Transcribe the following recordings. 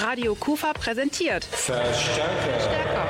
Radio Kufa präsentiert Verstärker. Stärker.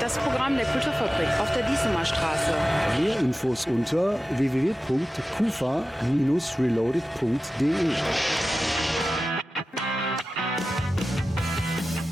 Das Programm der Kulturfabrik auf der Diesemer Straße. Mehr Infos unter www.kufa-reloaded.de.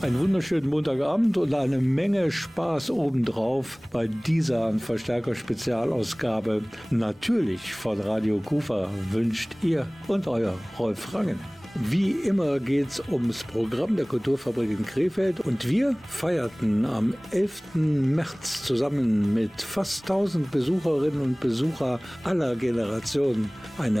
Einen wunderschönen Montagabend und eine Menge Spaß obendrauf bei dieser Verstärker-Spezialausgabe. Natürlich von Radio Kufa wünscht ihr und euer Rolf Rangen. Wie immer geht es ums Programm der Kulturfabrik in Krefeld und wir feierten am 11. März zusammen mit fast 1000 Besucherinnen und Besucher aller Generationen eine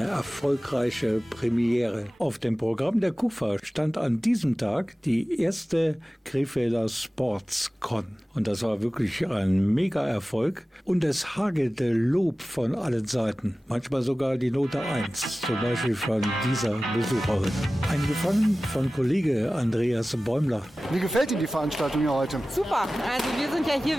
erfolgreiche Premiere. Auf dem Programm der KUFA stand an diesem Tag die erste Krefelder SportsCon. Und das war wirklich ein Mega-Erfolg. Und es hagelte Lob von allen Seiten. Manchmal sogar die Note 1, zum Beispiel von dieser Besucherin. Eingefangen von Kollege Andreas Bäumler. Wie gefällt Ihnen die Veranstaltung hier heute? Super. Also wir sind ja hier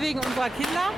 wegen unserer Kinder.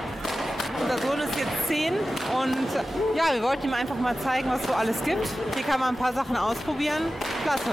Unser Sohn ist jetzt zehn und ja, wir wollten ihm einfach mal zeigen, was so alles gibt. Hier kann man ein paar Sachen ausprobieren. Klasse.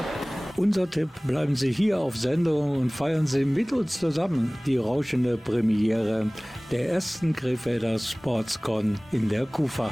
Unser Tipp, bleiben Sie hier auf Sendung und feiern Sie mit uns zusammen die rauschende Premiere der ersten Krefelder Sportscon in der KUFA.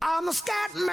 I'm a scat man.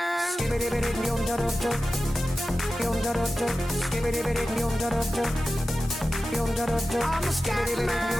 I'm a scat man.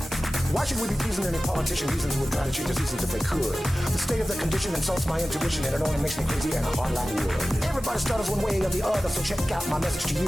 Why should we be pleasing any politician reasons who would try to change the seasons if they could? The state of the condition insults my intuition and it only makes me crazy and hard like wood. Everybody stutters one way or the other, so check out my message to you.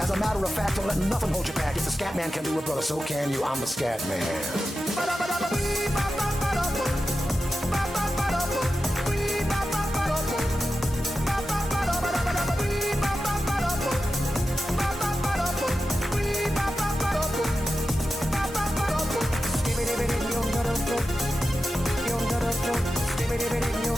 As a matter of fact, don't let nothing hold you back. If the scat man can do it, brother, so can you. I'm the scat man.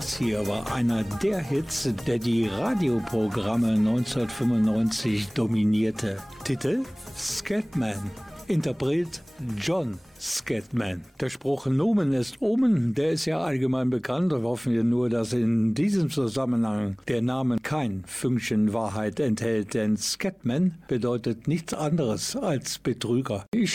Das hier war einer der Hits, der die Radioprogramme 1995 dominierte. Titel Scatman. Interpret John Scatman. Der Spruch Nomen ist Omen, der ist ja allgemein bekannt. Wir hoffen wir nur, dass in diesem Zusammenhang der Name kein Fünkchen Wahrheit enthält, denn Scatman bedeutet nichts anderes als Betrüger. Ich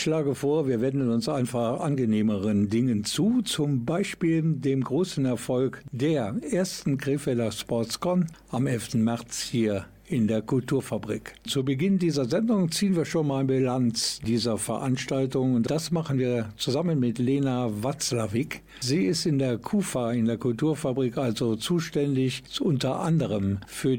schlage vor, wir wenden uns einfach angenehmeren Dingen zu, zum Beispiel dem großen Erfolg der ersten Krefelder Sportscon am 11. März hier in der Kulturfabrik. Zu Beginn dieser Sendung ziehen wir schon mal Bilanz dieser Veranstaltung und das machen wir zusammen mit Lena Watzlawick. Sie ist in der KUFA, in der Kulturfabrik, also zuständig unter anderem für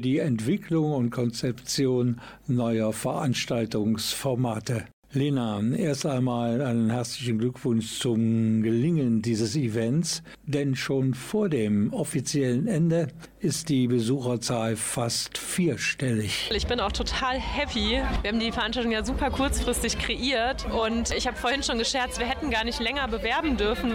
die Entwicklung und Konzeption neuer Veranstaltungsformate. Lena, erst einmal einen herzlichen Glückwunsch zum Gelingen dieses Events, denn schon vor dem offiziellen Ende ist die Besucherzahl fast vierstellig. Ich bin auch total happy. Wir haben die Veranstaltung ja super kurzfristig kreiert und ich habe vorhin schon gescherzt, wir hätten gar nicht länger bewerben dürfen,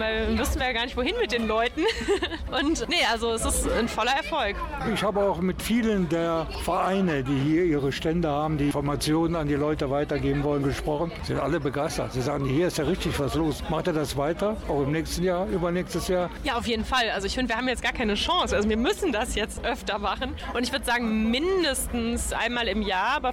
weil wüssten wir ja gar nicht, wohin mit den Leuten. Und nee, also es ist ein voller Erfolg. Ich habe auch mit vielen der Vereine, die hier ihre Stände haben, die Informationen an die Leute weitergeben wollen, gesprochen. Sie sind alle begeistert. Sie sagen, hier ist ja richtig was los. Macht er das weiter? Auch im nächsten Jahr, übernächstes Jahr? Ja, auf jeden Fall. Also ich finde, wir haben jetzt gar keine Chance. Also wir müssen das jetzt öfter machen. Und ich würde sagen, mindestens einmal im Jahr, aber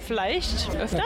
vielleicht öfter.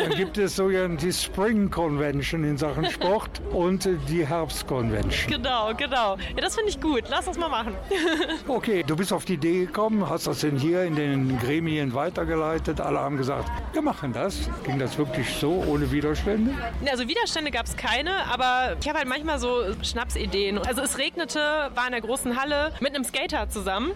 Dann gibt es so die Spring Convention in Sachen Sport und die Herbst Convention. Genau, genau. Ja, das finde ich gut. Lass uns mal machen. okay, du bist auf die Idee gekommen, hast das denn hier in den Gremien weitergeleitet. Alle haben gesagt, wir machen das. Ging das wirklich so, ohne Widerstände? Also Widerstände gab es keine, aber ich habe halt manchmal so Schnapsideen. Also es regnete, war in der großen Halle mit einem Skater zusammen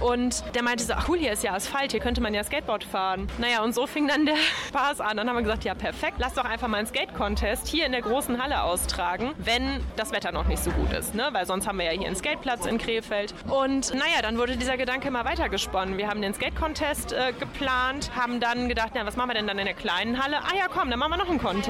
und der meinte so, ach cool, hier ist ja Asphalt, hier könnte man ja Skateboard fahren. Naja, und so fing dann der Spaß an. Dann haben wir gesagt, ja perfekt, lass doch einfach mal einen Skate-Contest hier in der großen Halle austragen, wenn das Wetter noch nicht so gut ist, ne? weil sonst haben wir ja hier einen Skateplatz in Krefeld. Und naja, dann wurde dieser Gedanke immer weitergesponnen. Wir haben den Skate-Contest äh, geplant, haben dann gedacht, na, was machen wir denn dann in der kleinen Halle? Ah ja, komm, dann machen wir noch einen Contest.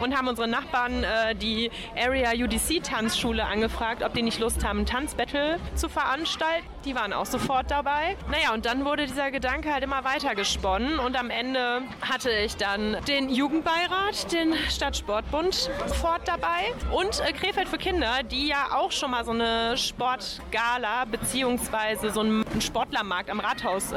Und haben unsere Nachbarn, äh, die Area UDC Tanzschule, angefragt, ob die nicht Lust haben, ein Tanzbattle zu veranstalten. Die waren auch sofort dabei. Naja, und dann wurde dieser Gedanke halt immer weiter gesponnen und am Ende hatte ich dann den Jugendbeirat, den Stadtsportbund fort dabei und äh, Krefeld für Kinder, die ja auch schon mal so eine Sportgala beziehungsweise so einen Sportlermarkt am Rathaus äh,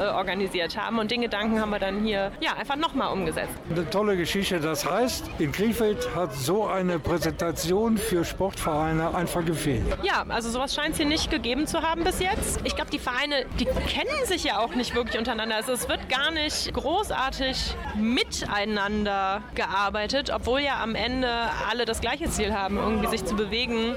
organisiert haben und den Gedanken haben wir dann hier ja einfach nochmal umgesetzt. Eine tolle Geschichte. Das heißt, in Krefeld hat so eine Präsentation für Sportvereine einfach gefehlt. Ja, also sowas scheint es hier nicht gegeben zu haben bis jetzt. Ich glaube, die Vereine, die kennen sich ja auch nicht wirklich untereinander. Also es wird gar nicht großartig miteinander gearbeitet, obwohl ja am Ende alle das gleiche Ziel haben, irgendwie sich zu bewegen,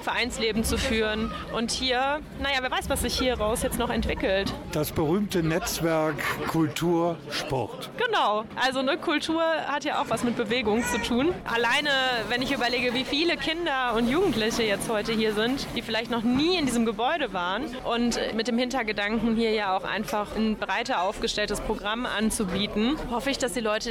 Vereinsleben zu führen. Und hier, naja, wer weiß, was sich hier raus jetzt noch entwickelt. Das berühmte Netzwerk Kultur, Sport. Genau, also eine Kultur hat ja auch was mit Bewegung zu tun. Alleine, wenn ich überlege, wie viele Kinder und Jugendliche jetzt heute hier sind, die vielleicht noch nie in diesem Gebäude waren und mit dem Hintergedanken hier ja auch einfach ein breiter aufgestelltes Programm anzubieten, hoffe ich, dass die Leute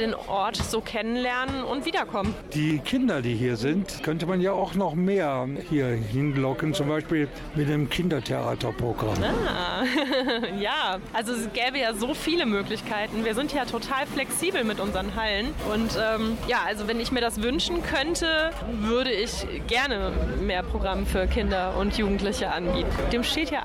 den Ort so kennenlernen und wiederkommen. Die Kinder, die hier sind, könnte man ja auch noch mehr hier hinlocken, zum Beispiel mit einem Kindertheaterprogramm. Ah, ja, also es gäbe ja so viele Möglichkeiten. Wir sind ja total flexibel mit unseren Hallen und ähm, ja, also wenn ich mir das wünschen könnte, würde ich gerne mehr Programm für Kinder und Jugendliche anbieten. Dem steht ja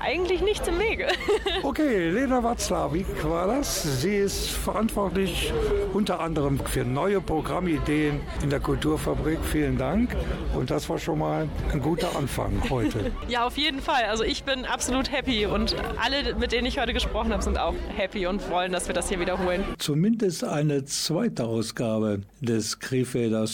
eigentlich nichts im Wege. okay, Lena Watzlawick war das. Sie ist verantwortlich unter anderem für neue Programmideen in der Kulturfabrik. Vielen Dank. Und das war schon mal ein guter Anfang heute. ja, auf jeden Fall. Also ich bin absolut happy und alle, mit denen ich heute gesprochen habe, sind auch happy und wollen, dass wir das hier wiederholen. Zumindest eine zweite Ausgabe des Krefelder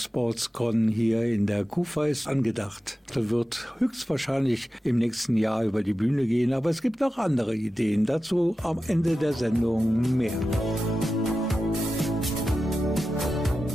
Sportscon hier in der KUFA ist angedacht. Das wird höchstwahrscheinlich im nächsten Jahr über die Bühne gehen, aber es gibt noch andere Ideen. Dazu am Ende der Sendung mehr.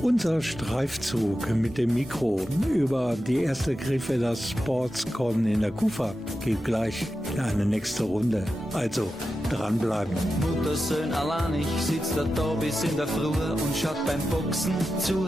Unser Streifzug mit dem Mikro über die erste Krefelder Sportscon in der Kufa geht gleich in eine nächste Runde. Also dranbleiben. Muttersöhn allein, ich sitz da, da bis in der Früh und schaut beim Boxen zu.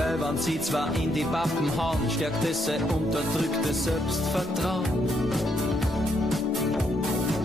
Weil wenn sie zwar in die Pappen hauen, stärkt es sein unterdrücktes Selbstvertrauen.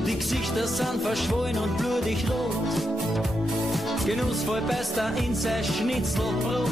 Die Gesichter sind verschwollen und blutig rot. Genussvoll bester in sein Schnitzelbrot.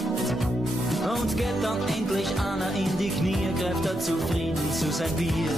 Und geht dann endlich einer in die Knie, greift er zufrieden zu sein Bier.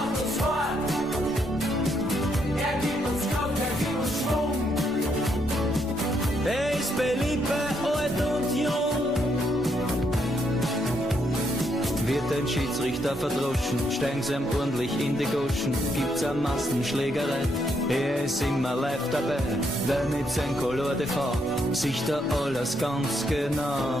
Schiedsrichter verdroschen, steigen sie ihm ordentlich in die Goschen, gibt's eine Massenschlägerei. Er ist immer live dabei, weil mit seinem Color Fort sieht er alles ganz genau.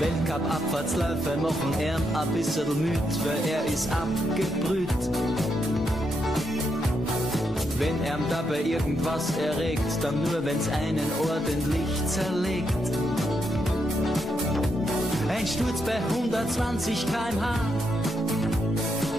Weltcup-Abfahrtsläufe machen er ein bisschen müd, weil er ist abgebrüht. Wenn er dabei irgendwas erregt, dann nur wenn's einen ordentlich zerlegt. Ein Sturz bei 120 km/h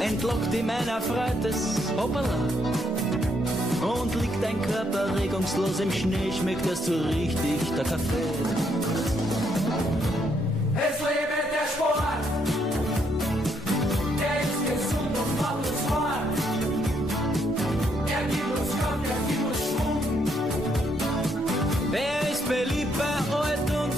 entlockt ihm ein erfreutes Hoppala. Und liegt ein Körper regungslos im Schnee, schmeckt es so richtig der Kaffee.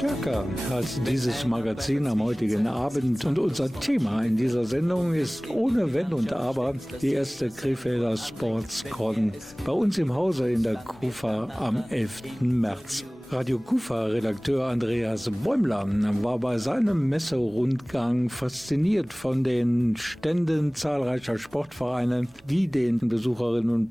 Verstärker als dieses Magazin am heutigen Abend. Und unser Thema in dieser Sendung ist ohne Wenn und Aber die erste Krefelder Sportscon bei uns im Hause in der Kufa am 11. März. Radio Kufa-Redakteur Andreas Bäumler war bei seinem Messerundgang fasziniert von den Ständen zahlreicher Sportvereine, die den Besucherinnen und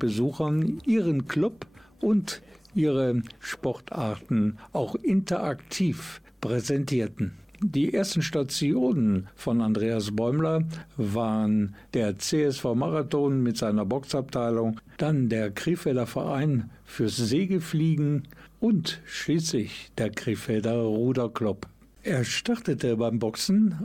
Besuchern ihren Club und ihre Sportarten auch interaktiv präsentierten. Die ersten Stationen von Andreas Bäumler waren der CSV Marathon mit seiner Boxabteilung, dann der Krefelder Verein fürs Segelfliegen und schließlich der Krefelder Ruderclub. Er startete beim Boxen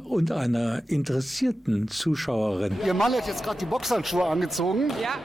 und einer interessierten Zuschauerin. Ihr Mann hat jetzt gerade die Boxhandschuhe angezogen. Ja,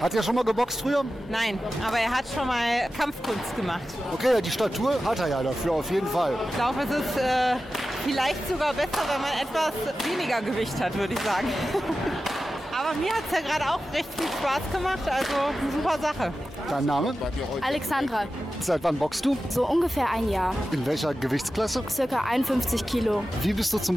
Hat er schon mal geboxt früher? nein, aber er hat schon mal Kampfkunst gemacht. Okay, die Statur hat er ja dafür auf jeden Fall. Ich glaube, es ist äh, vielleicht sogar besser, wenn man etwas weniger Gewicht hat, würde ich sagen. aber mir hat es ja gerade auch recht viel Spaß gemacht, also eine super Sache. Dein Name? Alexandra, Seit wann boxst du? so ungefähr ein Jahr, In welcher Gewichtsklasse? circa 51 Kilo. Wie bist du zum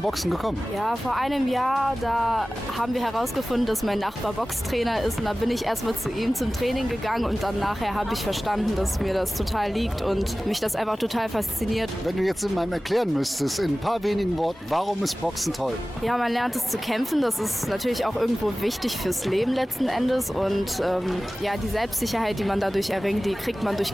Boxen gekommen? Ja, vor einem Jahr, da haben wir herausgefunden, dass mein Nachbar Boxtrainer ist und da bin ich erstmal zu ihm zum Training gegangen und dann nachher habe ich verstanden, dass mir das total liegt und mich das einfach total fasziniert. Wenn du jetzt in meinem erklären müsstest, in ein paar wenigen Worten, warum ist Boxen toll? Ja, man lernt es zu kämpfen, das ist natürlich auch irgendwo wichtig fürs Leben letzten Endes und ähm, ja, die Selbstsicherheit, die man dadurch erringt, die kriegt man durch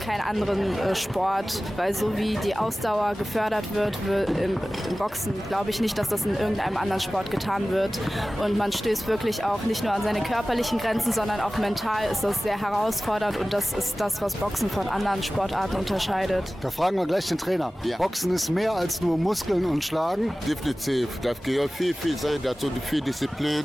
keinen anderen äh, Sport, weil so wie die Ausdauer gefördert wird wir- im, im Boxen, glaube ich nicht, dass das in irgendeinem anderen Sport getan wird und man stößt wirklich auch nicht nur an seine körperlichen Grenzen, sondern auch mental ist das sehr herausfordernd und das ist das, was Boxen von anderen Sportarten unterscheidet. Da fragen wir gleich den Trainer. Boxen ist mehr als nur Muskeln und Schlagen. Definitiv. Das gehört viel, viel sein dazu. Viel Disziplin,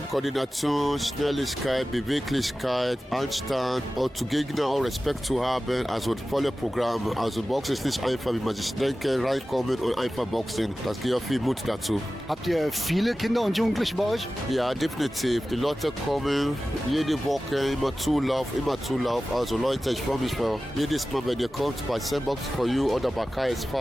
Koordination, Schnelligkeit, Beweglichkeit, Anstand, auch zu Gegner auch Respekt zu haben. Also volle Programm. Also Boxen ist nicht einfach, wie man sich denkt, reinkommen und einfach boxen. Das gehört viel Mut dazu. Habt ihr viele Kinder und Jugendliche bei euch? Ja, definitiv. Die Leute kommen jede Woche, immer Zulauf, immer Zulauf. Also Leute, ich freue mich für jedes Mal, wenn ihr kommt bei Sandbox for You oder bei KSV,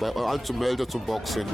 bei euch anzumelden zum Boxen.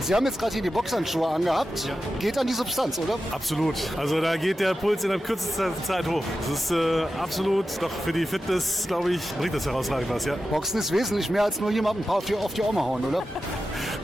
Sie haben jetzt gerade hier die Boxhandschuhe angehabt. Geht an die Substanz, oder? Absolut. Also da geht der Puls in der kürzesten Zeit hoch. Das ist äh, absolut, doch für die Fitness, glaube ich, bringt das herausragend was, ja. Boxen ist wesentlich mehr als nur jemanden ein paar auf die, auf die Oma hauen, oder?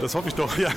Das hoffe ich doch, ja.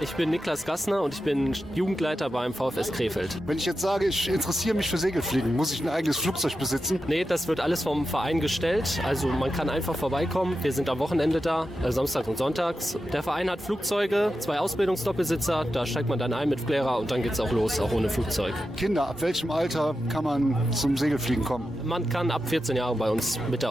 Ich bin Niklas Gassner und ich bin Jugendleiter beim VfS Krefeld. Wenn ich jetzt sage, ich interessiere mich für Segelfliegen, muss ich ein eigenes Flugzeug besitzen? Nee, das wird alles vom Verein gestellt. Also man kann einfach vorbeikommen. Wir sind am Wochenende da, äh, Samstag und Sonntags. Der Verein hat Flugzeuge, zwei Ausbildungsdoppelsitzer. Da steigt man dann ein mit Flärer und dann geht's auch los, auch ohne Flugzeug. Kinder, ab welchem Alter kann man zum Segelfliegen kommen? Man kann ab 14 Jahren bei uns mit der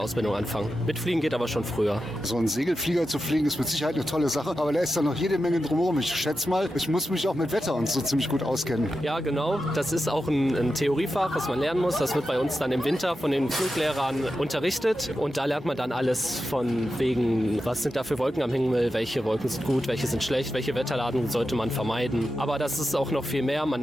Ausbildung anfangen. Mitfliegen geht aber schon früher. So ein Segelflieger zu fliegen ist mit Sicherheit eine tolle Sache, aber da ist dann noch jede Menge drumherum. Ich schätze mal, ich muss mich auch mit Wetter und so ziemlich gut auskennen. Ja, genau. Das ist auch ein, ein Theoriefach, was man lernen muss. Das wird bei uns dann im Winter von den Fluglehrern unterrichtet. Und da lernt man dann alles von wegen, was sind da für Wolken am Himmel, welche Wolken sind gut, welche sind schlecht, welche Wetterladen sollte man vermeiden. Aber das ist auch noch viel mehr. Man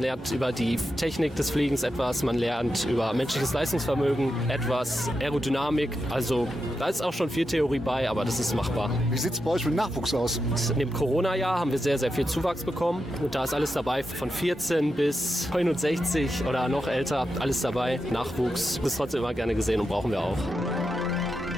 lernt über die Technik des Fliegens etwas, man lernt über menschliches Leistungsvermögen etwas, Aerodynamik. Also da ist auch schon viel Theorie bei, aber das ist machbar. Wie sieht es bei euch mit Nachwuchs aus? In dem Corona-Jahr haben wir sehr, sehr viel Zuwachs bekommen. Und da ist alles dabei, von 14 bis 69 oder noch älter, alles dabei. Nachwuchs ist trotzdem immer gerne gesehen und brauchen wir auch.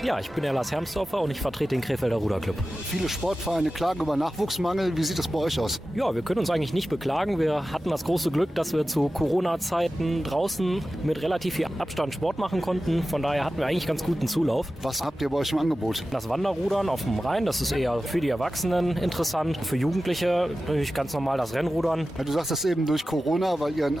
Ja, ich bin der Lars Hermsdorfer und ich vertrete den Krefelder Ruderclub. Viele Sportvereine klagen über Nachwuchsmangel. Wie sieht es bei euch aus? Ja, wir können uns eigentlich nicht beklagen. Wir hatten das große Glück, dass wir zu Corona-Zeiten draußen mit relativ viel Abstand Sport machen konnten. Von daher hatten wir eigentlich ganz guten Zulauf. Was habt ihr bei euch im Angebot? Das Wanderrudern auf dem Rhein, das ist eher für die Erwachsenen interessant. Für Jugendliche natürlich ganz normal das Rennrudern. Ja, du sagst das eben durch Corona, weil ihr ein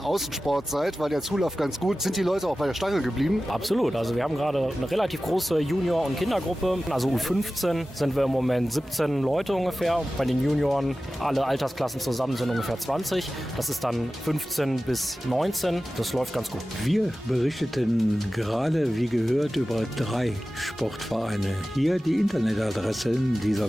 Außensport seid, weil der Zulauf ganz gut. Sind die Leute auch bei der Stange geblieben? Absolut. Also wir haben gerade eine relativ große Junior- und Kindergruppe. Also U15 sind wir im Moment 17 Leute ungefähr. Bei den Junioren alle Altersklassen zusammen sind ungefähr 20. Das ist dann 15 bis 19. Das läuft ganz gut. Wir berichteten gerade, wie gehört, über drei Sportvereine. Hier die Internetadressen dieser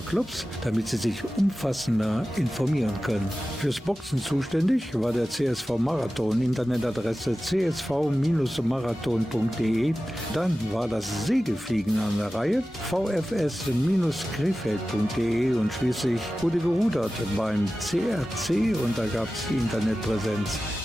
Clubs, damit Sie sich umfassender informieren können. Fürs Boxen zuständig war der CSV Marathon, Internetadresse csv-marathon.de. Dann war das Segelfliegen an der Reihe, vfs-krefeld.de und schließlich wurde gerudert beim CRC und da gab es die Internetpräsenz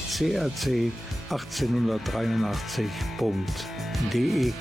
crc1883.de.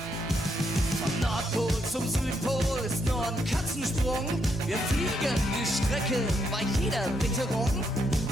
Vom Nordpol zum Südpol ist nur ein Katzensprung. Wir fliegen die Strecke bei jeder Witterung.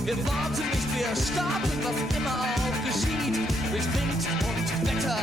Wir warten nicht, wir starten, was immer auch geschieht. Durch Wind und Wetter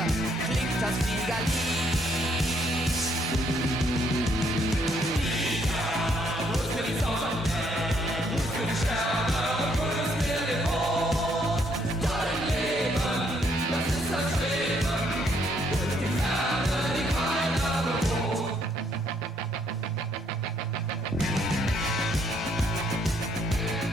klingt das Fliegerlied.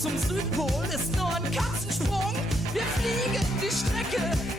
Zum Südpol ist nur ein Katzensprung. Wir fliegen die Strecke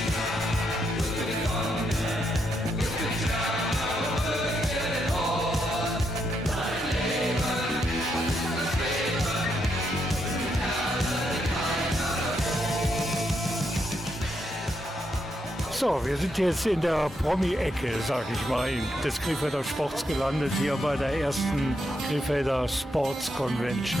So, wir sind jetzt in der Promi-Ecke, sag ich mal, des Krefelder Sports gelandet, hier bei der ersten Krefelder Sports Convention.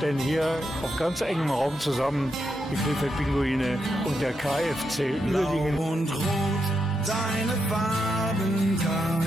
Denn hier auf ganz engem Raum zusammen die Krefeld Pinguine und der KFC Uerdingen. und rot, deine Farben KFC.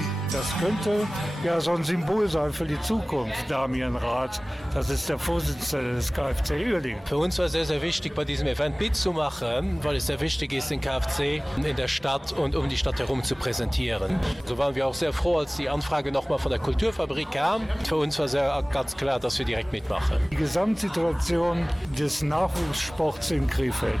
Das könnte ja so ein Symbol sein für die Zukunft, Damian Rath. Das ist der Vorsitzende des KfC Uerdingen. Für uns war sehr, sehr wichtig, bei diesem Event mitzumachen, weil es sehr wichtig ist, den KfC in der Stadt und um die Stadt herum zu präsentieren. So waren wir auch sehr froh, als die Anfrage nochmal von der Kulturfabrik kam. Für uns war sehr ganz klar, dass wir direkt mitmachen. Die Gesamtsituation des Nachwuchssports in Krefeld.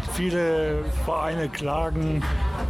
Viele Vereine klagen,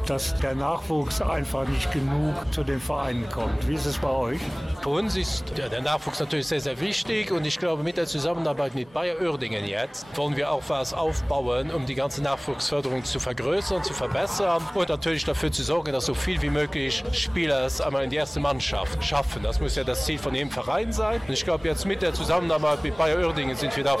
dass der Nachwuchs einfach nicht genug zu den Vereinen kommt. Wie ist es bei euch? Für uns ist der Nachwuchs natürlich sehr, sehr wichtig und ich glaube, mit der Zusammenarbeit mit Bayer Uerdingen jetzt wollen wir auch was aufbauen, um die ganze Nachwuchsförderung zu vergrößern, zu verbessern und natürlich dafür zu sorgen, dass so viel wie möglich Spieler es einmal in die erste Mannschaft schaffen. Das muss ja das Ziel von jedem Verein sein. Und ich glaube, jetzt mit der Zusammenarbeit mit Bayer Uerdingen sind wir da auf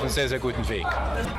einem sehr, sehr guten Weg.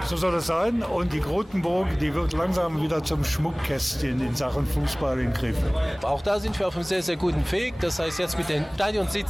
So soll es sein und die Grotenburg, die wird langsam wieder zum Schmuckkästchen in Sachen Fußball in Krefeld. Auch da sind wir auf einem sehr, sehr guten Weg. Das heißt, jetzt mit den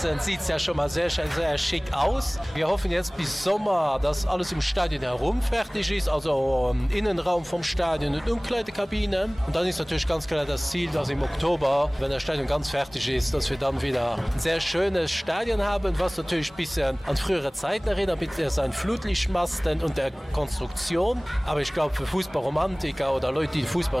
Stadionsitzen sieht es ja schon mal sehr, sehr schick aus. Wir hoffen jetzt bis Sommer, dass alles im Stadion herum fertig ist, also im Innenraum vom Stadion und Umkleidekabine. Und dann ist natürlich ganz klar das Ziel, dass im Oktober, wenn das Stadion ganz fertig ist, dass wir dann wieder ein sehr schönes Stadion haben, was natürlich ein bisschen an frühere Zeiten erinnert, mit seinen Flutlichtmasten und der Konstruktion. Aber ich glaube, für Fußballromantiker oder Leute, die Fußball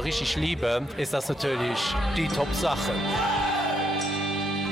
richtig lieben, ist das natürlich die Top-Sache.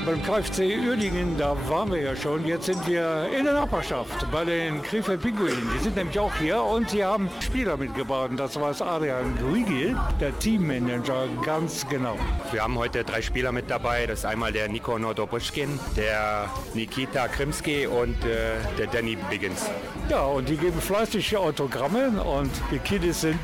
Beim KfC Uerdingen, da waren wir ja schon. Jetzt sind wir in der Nachbarschaft bei den Krefeld Pinguinen. Die sind nämlich auch hier und sie haben Spieler mitgebracht. Das war Adrian Grügel, der Teammanager, ganz genau. Wir haben heute drei Spieler mit dabei. Das ist einmal der Nico Nordobuschkin, der Nikita Krimski und äh, der Danny Biggins. Ja, und die geben fleißig Autogramme und die Kiddies sind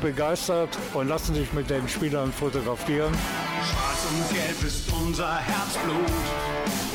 begeistert und lassen sich mit den Spielern fotografieren. Schwarz und Gelb ist unser Herzblut. Wir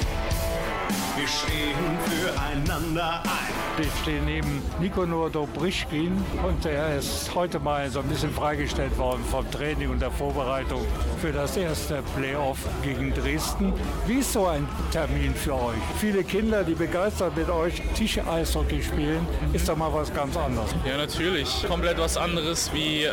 stehen füreinander ein. Ich stehe neben Nikonor Dobrischkin und er ist heute mal so ein bisschen freigestellt worden vom Training und der Vorbereitung für das erste Playoff gegen Dresden. Wie ist so ein Termin für euch? Viele Kinder, die begeistert mit euch Tisch-Eishockey spielen, ist doch mal was ganz anderes. Ja, natürlich. Komplett was anderes wie äh,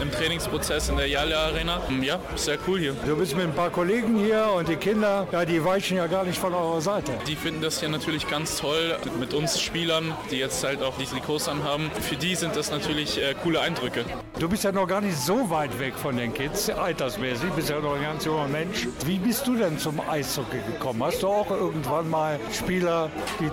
im Trainingsprozess in der Jale Arena. Ja, sehr cool hier. Du bist mit ein paar Kollegen hier und die Kinder, ja, die weichen ja gar nicht von eurer Seite. Die finden das hier natürlich ganz toll mit uns Spielern, die jetzt halt auch die Trikots anhaben. Für die sind das natürlich äh, coole Eindrücke. Du bist ja noch gar nicht so weit weg von den Kids, altersmäßig, bist ja noch ein ganz junger Mensch. Wie bist du denn zum Eishockey gekommen? Hast du auch irgendwann mal Spieler, die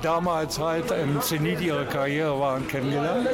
damals halt im Zenit ihrer Karriere waren, kennengelernt?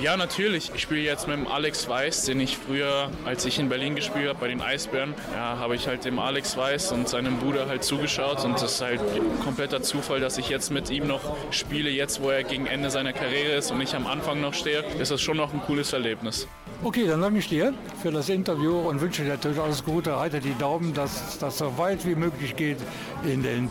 Ja, natürlich. Ich spiele jetzt mit dem Alex Weiß, den ich früher, als ich in Berlin gespielt habe, bei den Eisbären, ja, habe ich halt dem Alex Weiß und seinem Bruder halt zugeschaut und das ist halt kompletter Zufall, dass ich jetzt mit ihm noch spiele, jetzt wo er gegen Ende seiner Karriere ist und ich am Anfang noch stehe, ist das schon noch ein cooles Erlebnis. Okay, dann danke ich dir für das Interview und wünsche dir natürlich alles Gute. Halte die Daumen, dass das so weit wie möglich geht in den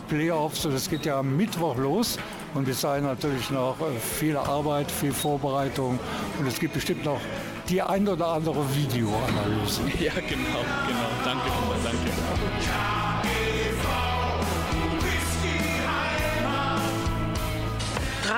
Playoffs. Und es geht ja am Mittwoch los. Und bis dahin natürlich noch äh, viel Arbeit, viel Vorbereitung. Und es gibt bestimmt noch die ein oder andere Videoanalyse. Ja, genau, genau. Danke, danke.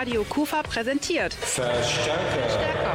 Radio Kufa präsentiert Verstärker. Stärker.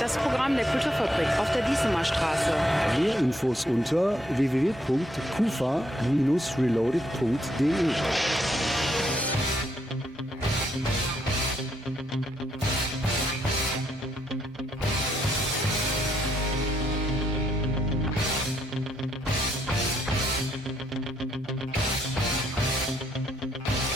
Das Programm der Kulturfabrik auf der Diesemer Straße. Mehr Infos unter www.kufa-reloaded.de.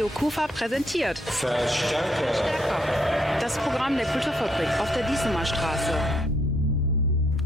Radio Kufa präsentiert Verstärker. das Programm der Kulturfabrik auf der Diesemer Straße.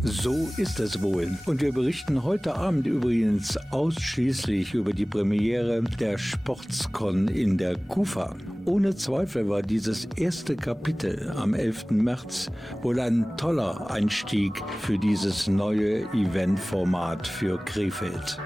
So ist es wohl. Und wir berichten heute Abend übrigens ausschließlich über die Premiere der Sportscon in der Kufa. Ohne Zweifel war dieses erste Kapitel am 11. März wohl ein toller Einstieg für dieses neue Eventformat für Krefeld.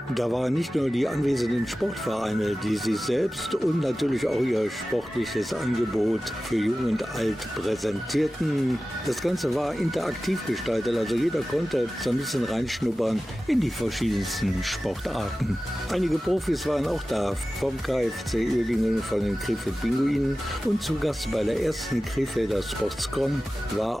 Da waren nicht nur die anwesenden Sportvereine, die sich selbst und natürlich auch ihr sportliches Angebot für Jung und Alt präsentierten. Das Ganze war interaktiv gestaltet, also jeder konnte so ein bisschen reinschnuppern in die verschiedensten Sportarten. Einige Profis waren auch da, vom KFC Uerdingen, von den Krefeld Pinguinen und zu Gast bei der ersten Krefelder Sportscon war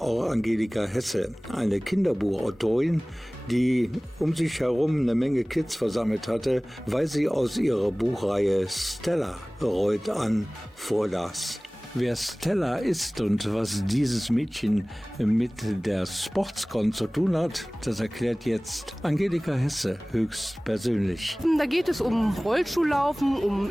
auch Angelika Hesse, eine Kinderbuchautorin, die um sich herum eine Menge Kids versammelt hatte, weil sie aus ihrer Buchreihe Stella Reut an vorlas. Wer Stella ist und was dieses Mädchen mit der Sportscon zu tun hat, das erklärt jetzt Angelika Hesse höchst persönlich. Da geht es um Rollschuhlaufen, um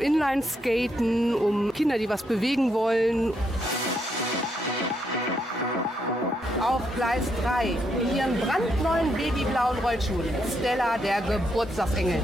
Inlineskaten, um Kinder, die was bewegen wollen. Auf Gleis 3 in ihren brandneuen babyblauen Rollschuhen. Stella, der Geburtstagsengel.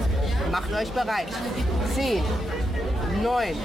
Macht euch bereit. 10, 9,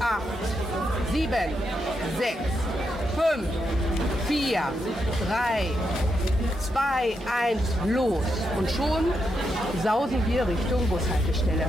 8, 7, 6, 5, 4, 3, 2, 1, los. Und schon sausen wir Richtung Bushaltestelle.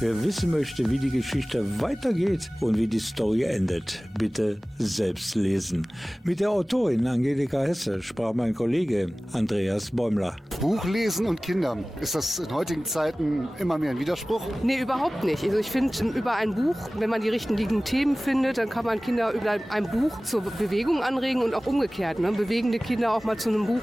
Wer wissen möchte, wie die Geschichte weitergeht und wie die Story endet, bitte selbst lesen. Mit der Autorin Angelika Hesse sprach mein Kollege Andreas Bäumler. Buch lesen und Kinder. Ist das in heutigen Zeiten immer mehr ein Widerspruch? Nee, überhaupt nicht. Also ich finde, über ein Buch, wenn man die richtigen Themen findet, dann kann man Kinder über ein Buch zur Bewegung anregen und auch umgekehrt. Ne? Bewegende Kinder auch mal zu einem Buch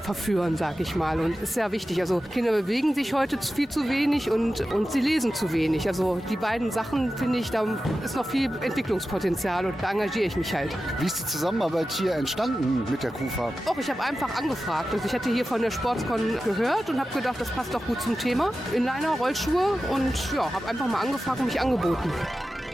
verführen, sag ich mal. Und ist sehr wichtig. Also Kinder bewegen sich heute viel zu wenig und, und sie lesen zu wenig. Also die beiden Sachen finde ich, da ist noch viel Entwicklungspotenzial und da engagiere ich mich halt. Wie ist die Zusammenarbeit hier entstanden mit der KUFA? Auch ich habe einfach angefragt. Also ich hatte hier von der Sportscon gehört und habe gedacht, das passt doch gut zum Thema. Inliner, Rollschuhe und ja, habe einfach mal angefragt und mich angeboten.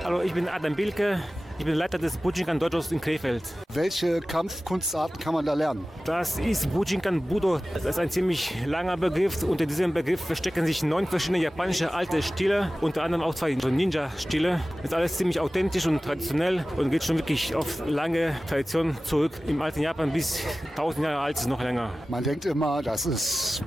Hallo, ich bin Adam Bilke. Ich bin Leiter des Bujinkan Dojos in Krefeld. Welche Kampfkunstarten kann man da lernen? Das ist Bujinkan Budo. Das ist ein ziemlich langer Begriff. Unter diesem Begriff verstecken sich neun verschiedene japanische alte Stile, unter anderem auch zwei Ninja-Stile. Das ist alles ziemlich authentisch und traditionell und geht schon wirklich auf lange Tradition zurück. Im alten Japan bis 1000 Jahre alt ist noch länger. Man denkt immer, das ist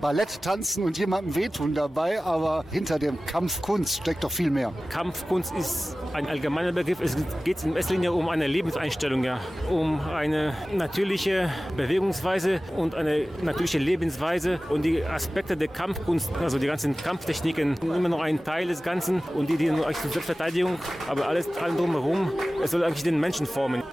Ballett tanzen und jemandem wehtun dabei, aber hinter dem Kampfkunst steckt doch viel mehr. Kampfkunst ist ein allgemeiner Begriff. Es geht in erster Linie um eine Lebenseinstellung, ja. um eine natürliche Bewegungsweise und eine natürliche Lebensweise. Und die Aspekte der Kampfkunst, also die ganzen Kampftechniken, sind immer noch ein Teil des Ganzen und die dienen euch zur Selbstverteidigung, aber alles allem drumherum, es soll eigentlich den Menschen formen.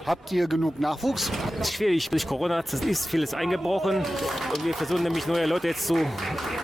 Habt ihr genug Nachwuchs? Schwierig. Durch Corona ist vieles eingebrochen und wir versuchen nämlich neue Leute jetzt zu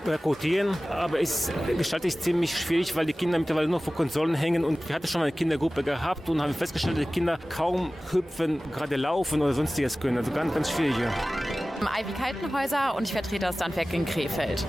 rekrutieren, aber es gestaltet sich ziemlich schwierig, weil die Kinder mittlerweile nur vor Konsolen hängen und wir hatten schon eine Kindergruppe gehabt und haben festgestellt, Kinder kaum hüpfen, gerade laufen oder sonstiges können. Also ganz, ganz schwierig. Ja. Ivy Kaltenhäuser und ich vertrete das Standwerk in Krefeld.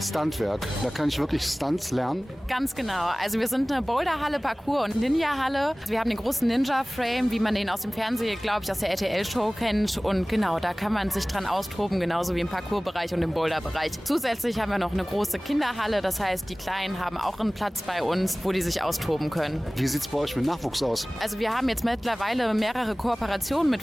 Stuntwerk. Da kann ich wirklich Stunts lernen. Ganz genau. Also wir sind eine Boulderhalle, Parkour und Ninja-Halle. Wir haben den großen Ninja-Frame, wie man den aus dem Fernsehen, glaube ich, aus der RTL-Show kennt. Und genau, da kann man sich dran austoben, genauso wie im Parkour-Bereich und im Boulder-Bereich. Zusätzlich haben wir noch eine große Kinderhalle. Das heißt, die Kleinen haben auch einen Platz bei uns, wo die sich austoben können. Wie sieht es bei euch mit Nachwuchs aus? Also wir haben jetzt mittlerweile mehrere Kooperationen mit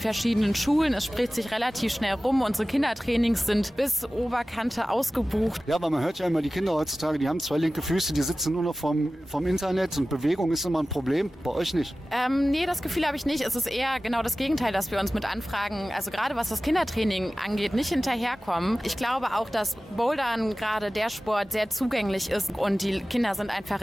verschiedenen Schulen. Es spricht sich relativ schnell rum. Unsere Kindertrainings sind bis Oberkante ausgebucht. Ja, weil man hört ja immer, die Kinder heutzutage, die haben zwei linke Füße, die sitzen nur noch vom, vom Internet und Bewegung ist immer ein Problem. Bei euch nicht? Ähm, nee, das Gefühl habe ich nicht. Es ist eher genau das Gegenteil, dass wir uns mit Anfragen, also gerade was das Kindertraining angeht, nicht hinterherkommen. Ich glaube auch, dass Bouldern gerade der Sport sehr zugänglich ist und die Kinder sind einfach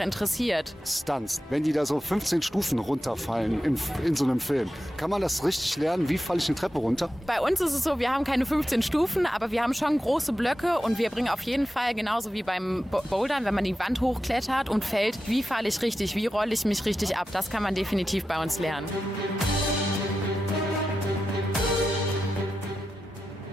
interessiert. Stunts, wenn die da so 15 Stufen runterfallen im, in so einem Film, kann man das richtig lernen? Wie falle ich eine Treppe runter? Bei uns ist es so, wir haben keine 15 Stufen, aber wir haben schon große Blöcke und wir bringen auf jeden Fall genauso wie beim Bouldern, wenn man die Wand hochklettert und fällt, wie falle ich richtig, wie rolle ich mich richtig ab. Das kann man definitiv bei uns lernen.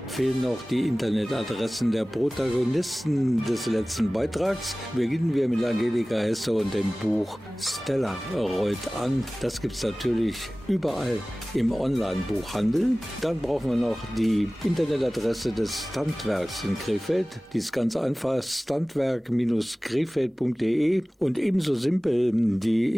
fehlen noch die Internetadressen der Protagonisten des letzten Beitrags. Beginnen wir mit Angelika Hesse und dem Buch Stella Reut an. Das gibt es natürlich überall im Online-Buchhandel. Dann brauchen wir noch die Internetadresse des Standwerks in Krefeld. Die ist ganz einfach standwerk-krefeld.de und ebenso simpel die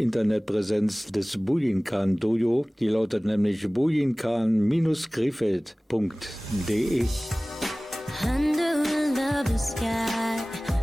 Internetpräsenz des Bujinkan Dojo. Die lautet nämlich bujinkan-krefeld.de.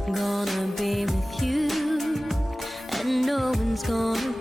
Gonna be with you, and no one's gonna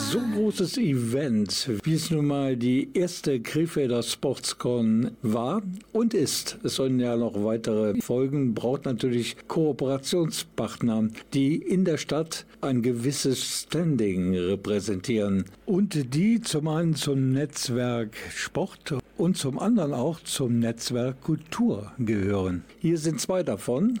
großes Event, wie es nun mal die erste Krefelder Sportscon war und ist, es sollen ja noch weitere folgen, braucht natürlich Kooperationspartner, die in der Stadt ein gewisses Standing repräsentieren. Und die zum einen zum Netzwerk Sport und zum anderen auch zum Netzwerk Kultur gehören. Hier sind zwei davon,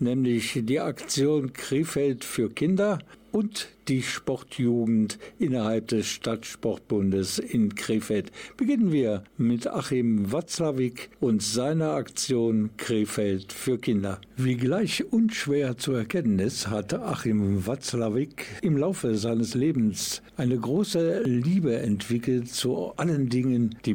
nämlich die Aktion Krefeld für Kinder und die Sportjugend innerhalb des Stadtsportbundes in Krefeld. Beginnen wir mit Achim Watzlawick und seiner Aktion Krefeld für Kinder. Wie gleich unschwer zu erkennen ist, hat Achim Watzlawick im Laufe seines Lebens eine große Liebe entwickelt zu allen Dingen, die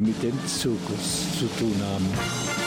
mit dem Zirkus zu tun haben.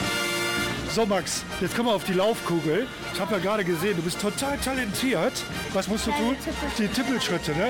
So Max, jetzt kommen wir auf die Laufkugel. Ich habe ja gerade gesehen, du bist total talentiert. Was musst du tun? Die Tippelschritte, ne?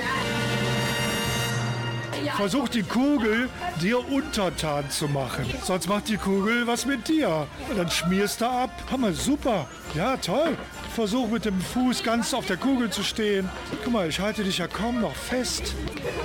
Versuch die Kugel dir untertan zu machen. Sonst macht die Kugel was mit dir. Und dann schmierst du ab. Hammer, super. Ja, toll. Versuch mit dem Fuß ganz auf der Kugel zu stehen. Guck mal, ich halte dich ja kaum noch fest.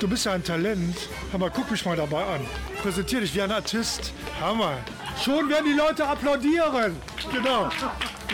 Du bist ja ein Talent. Hammer, guck mich mal dabei an. Präsentier dich wie ein Artist. Hammer. Schon werden die Leute applaudieren. Genau.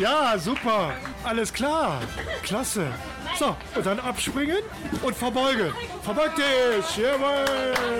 Ja, super. Alles klar. Klasse. So, und dann abspringen und verbeugen. Verbeug dich. Jawohl.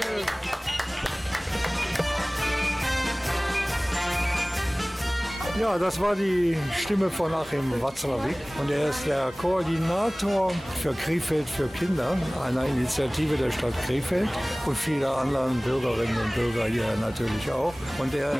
Ja, das war die Stimme von Achim Watzlawick und er ist der Koordinator für Krefeld für Kinder, einer Initiative der Stadt Krefeld und viele anderen Bürgerinnen und Bürger hier natürlich auch. Und er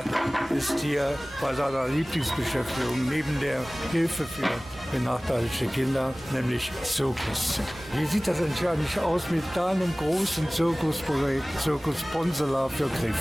ist hier bei seiner Lieblingsbeschäftigung neben der Hilfe für benachteiligte Kinder, nämlich Zirkus. Wie sieht das eigentlich aus mit deinem großen Zirkusprojekt Zirkus Bonsela für Krefeld?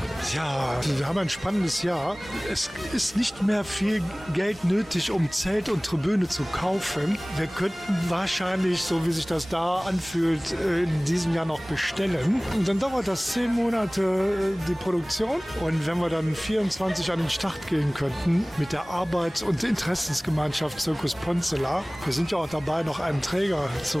Ja, wir haben ein spannendes Jahr. Es ist nicht mehr viel Geld nötig, um Zelt und Tribüne zu kaufen. Wir könnten wahrscheinlich, so wie sich das da anfühlt, äh, in diesem Jahr noch bestellen. Und dann dauert das zehn Monate äh, die Produktion. Und wenn wir dann 24 an den Start gehen könnten mit der Arbeits- und Interessensgemeinschaft Zirkus Ponzela, wir sind ja auch dabei, noch einen Träger zu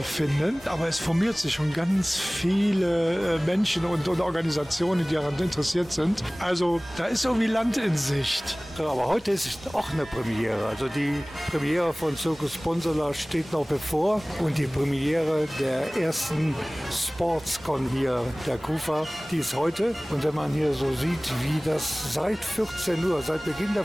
finden. Aber es formiert sich schon ganz viele äh, Menschen und, und Organisationen, die daran interessiert sind. Also da ist irgendwie Land in Sicht. Aber heute ist auch eine Premiere. Also die Premiere von Circus Sponsola steht noch bevor und die Premiere der ersten Sportscon hier, der KUFA, die ist heute. Und wenn man hier so sieht, wie das seit 14 Uhr, seit Beginn der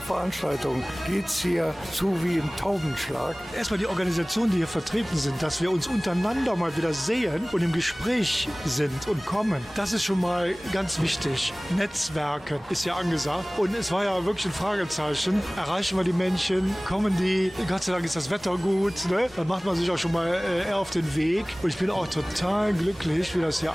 Veranstaltung, geht es hier zu wie im Taubenschlag. Erstmal die Organisationen, die hier vertreten sind, dass wir uns untereinander mal wieder sehen und im Gespräch sind und kommen. Das ist schon mal ganz wichtig. Netzwerke ist ja angesagt. Und es war ja wirklich ein Fragezeichen. Erreichen wir die Menschen? Kommen die? Gott sei Dank ist das Wetter gut. Ne? Dann macht man sich auch schon mal äh, eher auf den Weg. Und ich bin auch total glücklich, wie das hier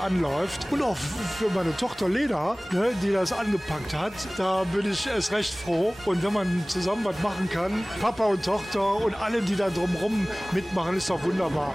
anläuft. Und auch für meine Tochter Lena, ne, die das angepackt hat, da bin ich erst recht froh. Und wenn man zusammen was machen kann, Papa und Tochter und alle, die da drumherum mitmachen, ist doch wunderbar.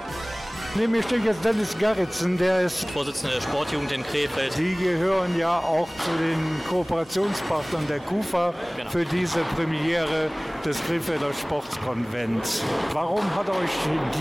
Neben mir steht jetzt Dennis Garritzen, der ist Vorsitzender der Sportjugend in Krefeld. Die gehören ja auch zu den Kooperationspartnern der KUFA Genau. für diese Premiere des Krefelder Sportskonvents. Warum hat euch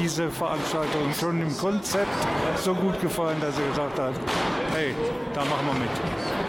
diese Veranstaltung schon im Konzept so gut gefallen, dass ihr gesagt habt, hey, da machen wir mit?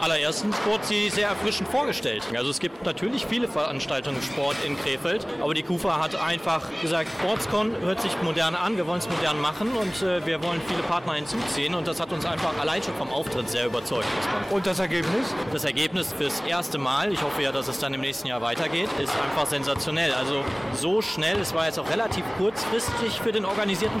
Allererstens wurde sie sehr erfrischend vorgestellt. Also es gibt natürlich viele Veranstaltungen im Sport in Krefeld, aber die KUFA hat einfach gesagt, Sportscon hört sich modern an, wir wollen es modern machen und äh, wir wollen viele Partner hinzuziehen und das hat uns einfach allein schon vom Auftritt sehr überzeugt. Und das Ergebnis? Das Ergebnis fürs erste Mal, ich hoffe ja, dass es dann im nächsten Jahr weitergeht, ist einfach sensationell. Also so schnell, es war jetzt auch relativ kurzfristig für den organisierten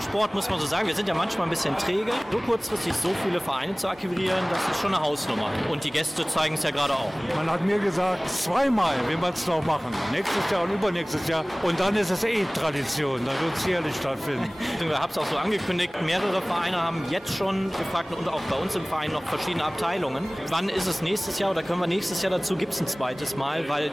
Sport, muss man so sagen. Wir sind ja manchmal ein bisschen träge. So kurzfristig so viele Vereine zu akquirieren, das ist schon eine Hausnummer. Und die Gäste zeigen es ja gerade auch. Man hat mir gesagt, zweimal will man es noch machen. Nächstes Jahr und übernächstes Jahr. Und dann ist es eh Tradition. Dann wird es jährlich stattfinden. Ich habe es auch so angekündigt, mehrere Vereine haben jetzt schon gefragt und auch bei uns im Verein noch verschiedene Abteilungen. Wann ist es nächstes Jahr oder können wir nächstes Jahr dazu? Gibt es ein zweites Mal, weil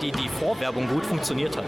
die, die Vorwerbung gut funktioniert hat.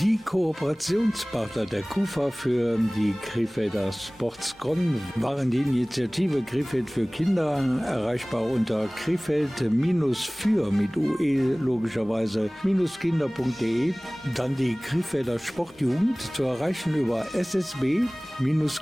Die Kooperationspartner der KUFA für die Krefelder Sportscon waren die Initiative Krefeld für Kinder, erreichbar unter krefeld-für mit UE logischerweise kinder.de. Dann die Krefelder Sportjugend zu erreichen über ssb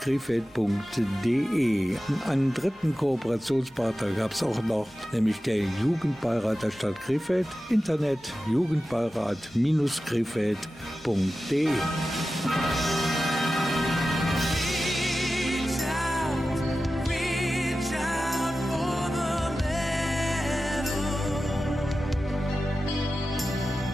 krefeld.de. Einen dritten Kooperationspartner gab es auch noch, nämlich der Jugendbeirat der Stadt Krefeld, Internet jugendbeirat-krefeld.de.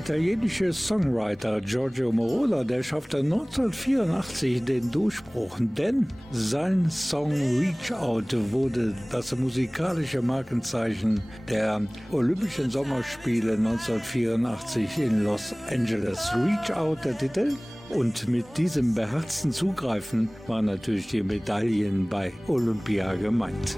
italienische Songwriter Giorgio Moroder, der schaffte 1984 den Durchbruch, denn sein Song Reach Out wurde das musikalische Markenzeichen der Olympischen Sommerspiele 1984 in Los Angeles. Reach Out der Titel und mit diesem beherzten Zugreifen waren natürlich die Medaillen bei Olympia gemeint.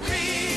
Reach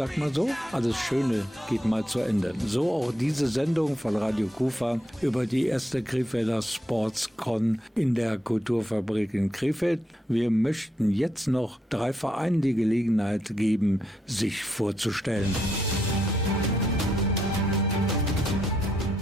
sagt man so? Alles Schöne geht mal zu Ende. So auch diese Sendung von Radio Kufa über die erste Krefelder Sportscon in der Kulturfabrik in Krefeld. Wir möchten jetzt noch drei Vereinen die Gelegenheit geben, sich vorzustellen.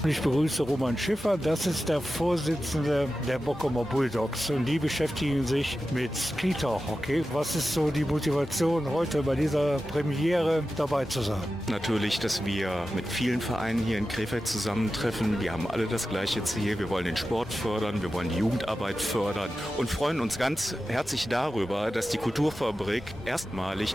Ich begrüße Roman Schiffer, das ist der Vorsitzende der Bockumer Bulldogs und die beschäftigen sich mit Skeeter-Hockey. Was ist so die Motivation, heute bei dieser Premiere dabei zu sein? Natürlich, dass wir mit vielen Vereinen hier in Krefeld zusammentreffen. Wir haben alle das gleiche Ziel. Wir wollen den Sport fördern, wir wollen die Jugendarbeit fördern und freuen uns ganz herzlich darüber, dass die Kulturfabrik erstmalig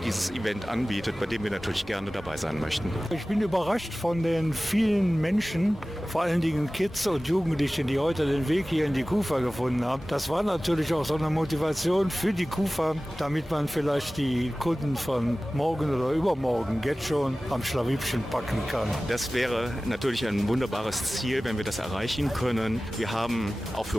dieses Event anbietet, bei dem wir natürlich gerne dabei sein möchten. Ich bin überrascht von den vielen Menschen, vor allen Dingen Kids und Jugendliche, die heute den Weg hier in die Kufa gefunden haben. Das war natürlich auch so eine Motivation für die Kufa, damit man vielleicht die Kunden von morgen oder übermorgen jetzt schon am Schlawippchen packen kann. Das wäre natürlich ein wunderbares Ziel, wenn wir das erreichen können. Wir haben auch für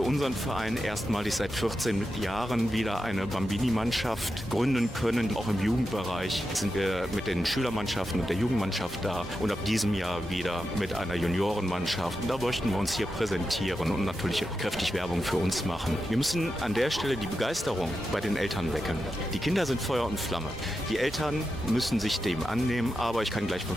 unseren Verein erstmalig seit 14 Jahren wieder eine Bambini-Mannschaft gründen können. Auch im Jugendbereich sind wir mit den Schülermannschaften und der Jugendmannschaft da und ab diesem Jahr wieder mit einer Juniorenmannschaft. Da möchten wir uns hier präsentieren und natürlich kräftig Werbung für uns machen. Wir müssen an der Stelle die Begeisterung bei den Eltern wecken. Die Kinder sind Feuer und Flamme. Die Eltern müssen sich dem annehmen, aber ich kann gleich von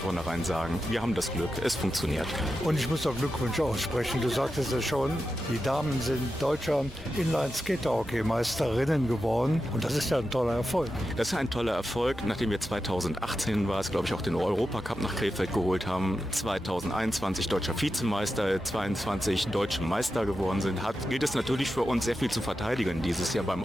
vornherein sagen, wir haben das Glück, es funktioniert. Und ich muss auch Glückwünsche aussprechen. Du sagtest es schon, die Damen sind deutscher Inline-Skater-Hockey-Meisterinnen geworden. Und das ist ja ein toller Erfolg. Das ist ein toller Erfolg, nachdem wir 2018 war es, glaube ich, auch den Europacup nach Krefeld geholt haben, 2021 deutscher Vizemeister, 22 deutsche Meister geworden sind, hat, gilt es natürlich für uns sehr viel zu verteidigen dieses Jahr beim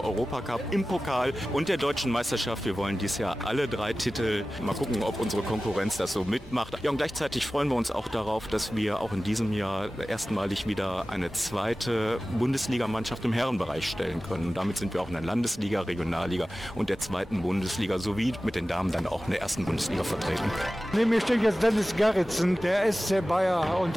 Europacup, im Pokal und der deutschen Meisterschaft. Wir wollen dieses Jahr alle drei Titel mal gucken, ob unsere Konkurrenz das so mitmacht. Ja, und gleichzeitig freuen wir uns auch darauf, dass wir auch in diesem Jahr erstmalig wieder eine zweite Bundesligamannschaft im Herrenbereich stellen können. Und damit sind wir auch in der Landesliga, Regionalliga und der zweiten Bundesliga sowie mit den Damen dann auch in der ersten Bundesliga vertreten. Neben mir steht jetzt Dennis Gerritsen, der SC Bayer und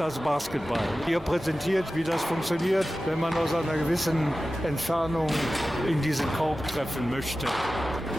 das Basketball. Ihr präsentiert, wie das funktioniert, wenn man aus einer gewissen Entfernung in diesen Korb treffen möchte.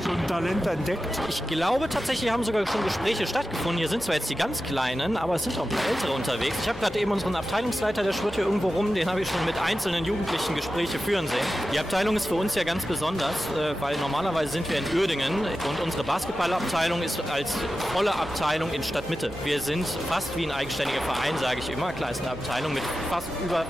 So ein Talent entdeckt. Ich glaube tatsächlich haben sogar schon Gespräche stattgefunden. Hier sind zwar jetzt die ganz Kleinen, aber es sind auch ein paar Ältere unterwegs. Ich habe gerade eben unseren Abteilungsleiter, der schwirrt hier irgendwo rum, den habe ich schon mit einzelnen Jugendlichen Gespräche führen sehen. Die Abteilung ist für uns ja ganz besonders, äh, weil normalerweise sind wir in Uerdingen und unsere Basketballabteilung ist als volle Abteilung in Stadtmitte. Wir sind fast wie ein eigenständiger Verein, sage ich immer. Klar ist eine Abteilung mit fast über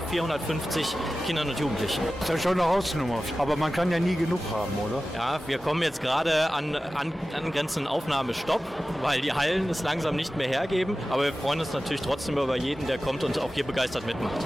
450 Kindern und Jugendlichen. Das ist ja schon eine Hausnummer. Aber man kann ja nie genug haben, oder? Ja, wir kommen jetzt gerade an, an angrenzenden Aufnahmestopp, weil die Hallen es langsam nicht mehr hergeben. Aber wir freuen uns natürlich trotzdem über jeden, der kommt und auch hier begeistert mitmacht.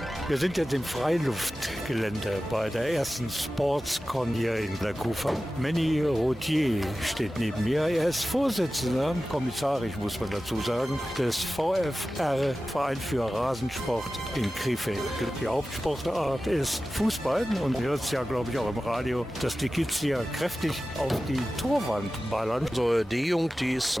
Wir sind jetzt im Freiluftgelände bei der ersten Sportscon hier in der Kufa. Manny Rotier steht neben mir. Er ist Vorsitzender, kommissarisch muss man dazu sagen, des VfR, Verein für Rasensport in Krefeld. Die Hauptsportart ist Fußball und hört es ja, glaube ich, auch im Radio, dass die Kids hier kräftig auf die Torwand ballern. So, die Jugend, die ist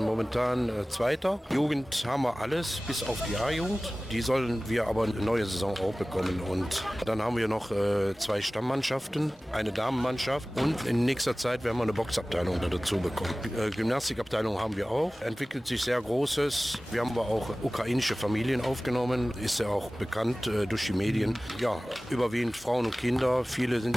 momentan äh, Zweiter. Jugend haben wir alles, bis auf die A-Jugend. Die sollen wir aber eine neue Saison auch bekommen. Und dann haben wir noch äh, zwei Stammmannschaften, eine Damenmannschaft und in nächster Zeit werden wir eine Boxabteilung da dazu bekommen. Äh, Gymnastikabteilung haben wir auch, entwickelt sich sehr Großes. Wir haben aber auch ukrainische Familien aufgenommen, ist ja auch bekannt äh, durch die Medien. Ja, überwiegend Frauen und Kinder, viele sind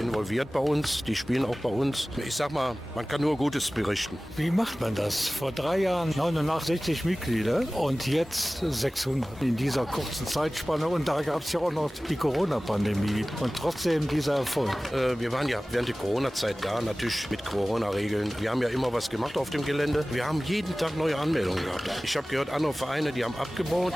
involviert bei uns, die spielen auch bei uns. Ich sag mal, man kann nur Gutes berichten. Wie macht man das? Vor drei Jahren 69 Mitglieder und jetzt 600 in dieser kurzen Zeitspanne. Und da gab es ja auch noch die Corona-Pandemie und trotzdem dieser Erfolg. Äh, wir waren ja während der Corona-Zeit da, natürlich mit Corona-Regeln. Wir haben ja immer was gemacht auf dem Gelände. Wir haben jeden Tag neue Anmeldungen gehabt. Ich habe gehört, andere Vereine, die haben abgebaut,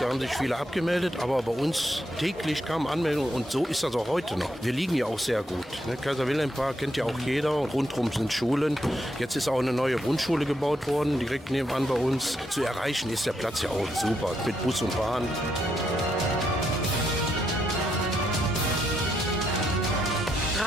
da haben sich viele abgemeldet, aber bei uns täglich kamen Anmeldungen und so ist das auch heute noch. Wir liegen ja auch sehr gut. Ne? Kaiser Wilhelm Park kennt ja auch jeder und rundherum sind Schulen. Jetzt ist auch eine neue Grundschule gebaut worden, direkt nebenan bei uns. Zu erreichen ist der Platz ja auch super mit Bus und Bahn.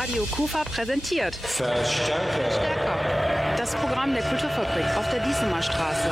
Radio Kufa präsentiert Verstärker. das Programm der Kulturfabrik auf der Diesemer Straße.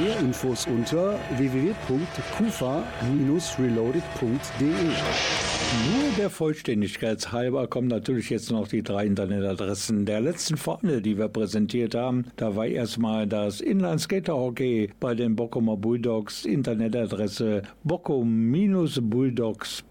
Mehr Infos unter www.kufa-reloaded.de. Nur der Vollständigkeit halber kommen natürlich jetzt noch die drei Internetadressen der letzten Vereine, die wir präsentiert haben. Da war erstmal das Inline-Skater-Hockey bei den Bockumer Bulldogs, Internetadresse bockum-bulldogs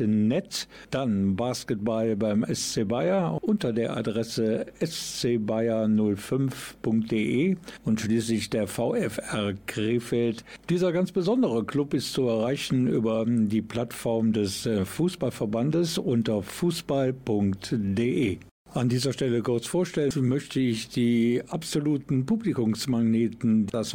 net. Dann Basketball beim SC Bayer unter der Adresse scbayer05.de und schließlich der VfR Krefeld. Dieser ganz besondere Club ist zu erreichen über die Plattform des äh, Fußballverbandes unter fußball.de. An dieser Stelle kurz vorstellen möchte ich die absoluten Publikumsmagneten. Das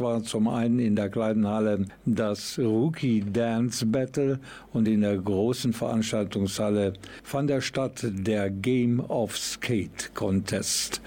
war zum einen in der kleinen Halle das Rookie Dance Battle und in der großen Veranstaltungshalle fand der statt der Game of Skate Contest.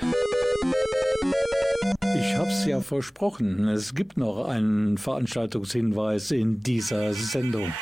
Ich hab's ja versprochen, es gibt noch einen Veranstaltungshinweis in dieser Sendung.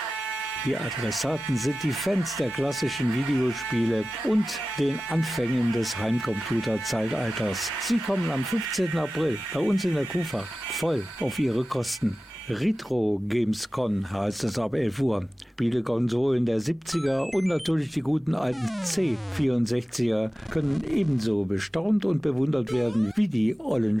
Die Adressaten sind die Fans der klassischen Videospiele und den Anfängen des Heimcomputer-Zeitalters. Sie kommen am 15. April bei uns in der Kufa voll auf ihre Kosten. Retro Games Con heißt es ab 11 Uhr. Spielekonsolen der 70er und natürlich die guten alten C64er können ebenso bestaunt und bewundert werden wie die ollen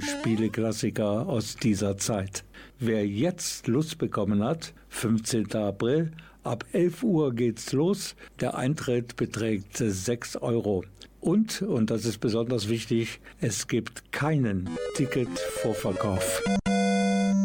Spieleklassiker aus dieser Zeit. Wer jetzt Lust bekommen hat, 15. April, ab 11 Uhr geht's los. Der Eintritt beträgt 6 Euro. Und, und das ist besonders wichtig, es gibt keinen Ticketvorverkauf.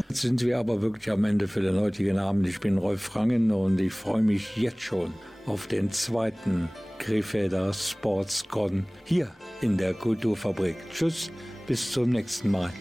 Jetzt sind wir aber wirklich am Ende für den heutigen Abend. Ich bin Rolf Frangen und ich freue mich jetzt schon auf den zweiten Krefelder Sportscon hier in der Kulturfabrik. Tschüss, bis zum nächsten Mal.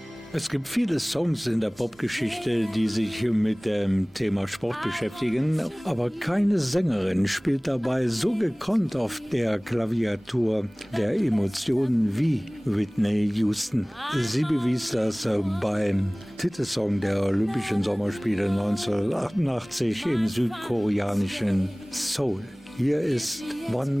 Es gibt viele Songs in der Popgeschichte, die sich mit dem Thema Sport beschäftigen, aber keine Sängerin spielt dabei so gekonnt auf der Klaviatur der Emotionen wie Whitney Houston. Sie bewies das beim Titelsong der Olympischen Sommerspiele 1988 im südkoreanischen Seoul. Hier ist One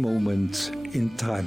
Moment in Time.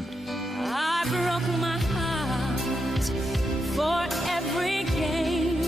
For every gain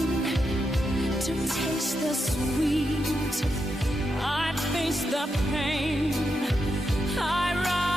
to taste the sweet. I face the pain. I rise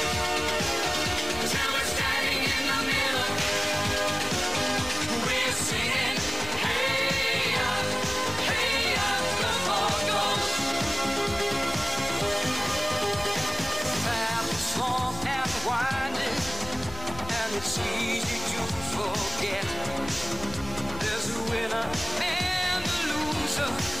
winner and a loser